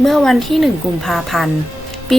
เมื่อวันที่ 1 กุมภาพันธ์ ปี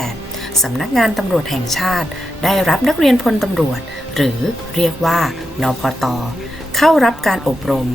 2528 สำนักงานตำรวจแห่งชาติ ได้รับนักเรียนพลตำรวจ หรือเรียกว่านพต เข้ารับการอบรม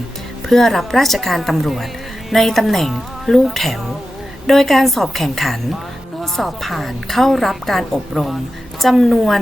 เพื่อรับราชการตำรวจ ในตำแหน่งลูกแถว โดยการสอบแข่งขันผู้สอบผ่านเข้ารับการอบรมจำนวน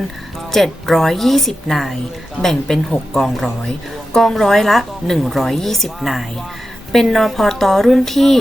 720 นาย แบ่งเป็น 6 กองร้อย กองร้อยละ 120 นาย เป็นนพตรุ่นที่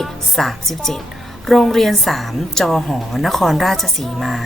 37 โรงเรียน 3 จอหอ นครราชสีมา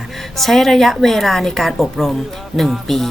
ใช้ระยะเวลาในการอบรม 1 ปี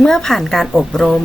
เมื่อผ่านการอบรม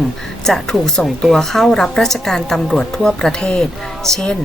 จะถูกส่งตัวเข้ารับราชการตำรวจทั่วประเทศ เช่น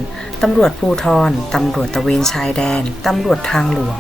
ตำรวจภูทรตำรวจตะเวนชายแดน ตำรวจทางหลวง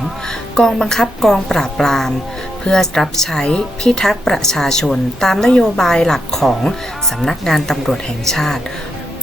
กองบังคับกองปราบปราม เพื่อรับใช้พิทักษ์ประชาชนตามนโยบายหลักของสำนักงานตำรวจแห่งชาติ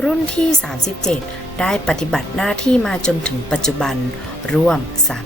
รุ่นที่ 37 ได้ปฏิบัติหน้าที่มาจนถึงปัจจุบัน ร่วม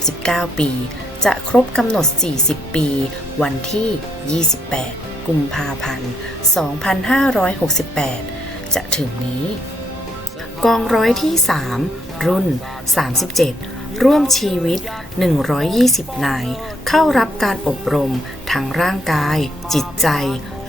39 ปี จะครบกำหนด 40 ปี วันที่ 28 กุมภาพันธ์ 2568 จะถึงนี้ กองร้อยที่ 3 รุ่น 37 ร่วมชีวิต 120 นาย เข้ารับการอบรมทางร่างกาย จิตใจ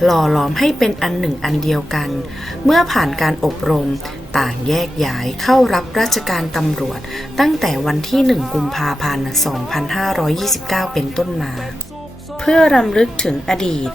หล่อหลอมให้เป็นอันหนึ่งอันเดียวกัน เมื่อผ่านการอบรมต่างแยกย้ายเข้ารับราชการตำรวจ ตั้งแต่วันที่ 1 กุมภาพันธ์ 2529 เป็นต้นมา เพื่อรำลึกถึงอดีต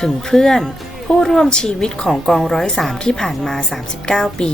ถึงเพื่อนผู้ร่วมชีวิตของกองร้อยสามที่ผ่านมา 39 ปี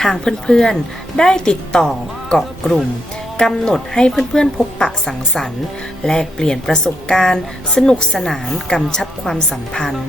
ทางเพื่อนๆ ได้ติดต่อเกาะกลุ่ม กำหนดให้เพื่อนๆพบปะสังสรรค์ แลกเปลี่ยนประสบการณ์ สนุกสนานกำชับความสัมพันธ์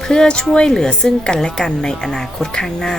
เพื่อช่วยเหลือซึ่งกันและกันในอนาคตข้างหน้า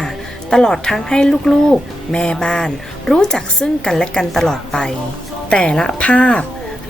ตลอดทั้งให้ลูกๆ แม่บ้าน รู้จักซึ่งกันและกันตลอดไป แต่ละภาพ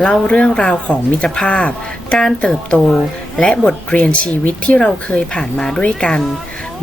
เล่าเรื่องราวของมิตรภาพ การเติบโต และบทเรียนชีวิตที่เราเคยผ่านมาด้วยกัน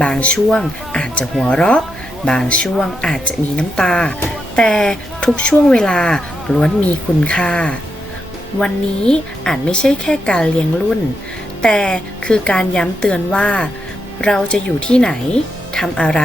บางช่วงอาจจะหัวเราะ บางช่วงอาจจะมีน้ำตา แต่ทุกช่วงเวลาล้วนมีคุณค่า วันนี้อาจไม่ใช่แค่การเลี้ยงรุ่น แต่คือการย้ำเตือนว่า เราจะอยู่ที่ไหนทำอะไร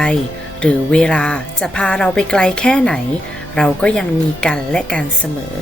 หรือเวลาจะพาเราไปไกลแค่ไหน เราก็ยังมีกันและกันเสมอ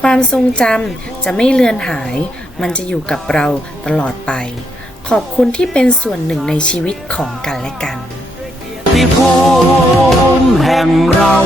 ความทรงจำจะไม่เลือนหาย มันจะอยู่กับเราตลอดไป ขอบคุณที่เป็นส่วนหนึ่งในชีวิตของกันและกัน ที่ภูมิแห่งเรา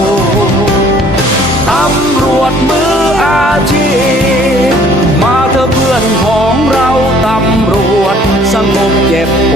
ตำรวจมืออาชีพ มาเถอเพื่อนของเราตำรวจสงบเจ็บป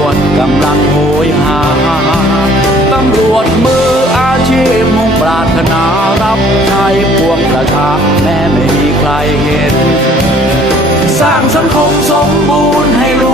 วดกำลังโหยหาตำรวจมืออาชีพมุ่งปรารถนารับใช้ปวงประชาแม้ไม่มีใครเห็น สร้างสังคมสมบูรณ์ให้ลู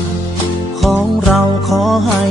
ของเราขอให้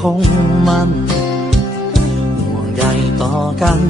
คงมันห่วงใยต่อกัน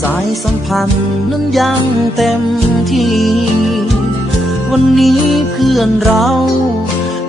สายสัมพันธ์นั้นยังเต็มที่ วันนี้เพื่อนเรา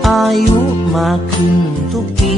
อายุมากขึ้นทุกปี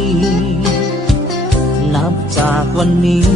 นับจากวันนี้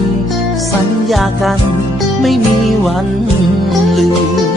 สัญญากันไม่มีวันลืม